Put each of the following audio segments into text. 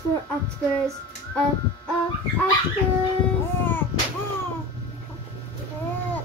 is for octopus. Uh, uh, octopus.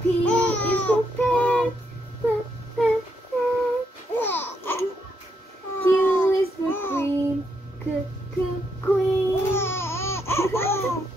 P is for pet. Pet, pet, pet. Q is for queen. Q, Q, queen.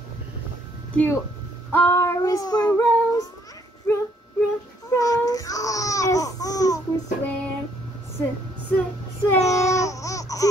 Q, R is for rose. R, R, rose. S is for swear. S, S, swear. T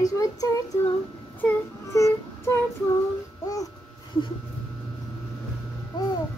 is for turtle. Turtle. Oh.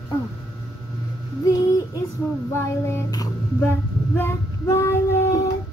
V is for violet. V, V, violet.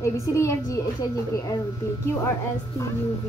A B C D F G H I J K L P Q R S T U V.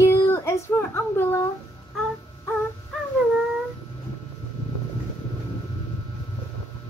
U is for umbrella. Uh, uh, umbrella.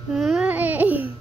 V.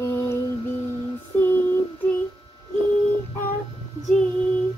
A B C D E F G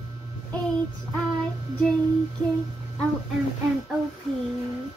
H I J K L M N O P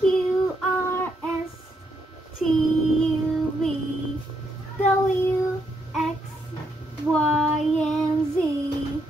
Q R S T U V W X Y and Z.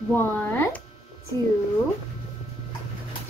One, two,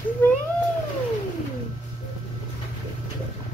three.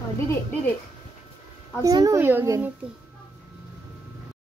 Oh, did it, did it. I'll sing for you again.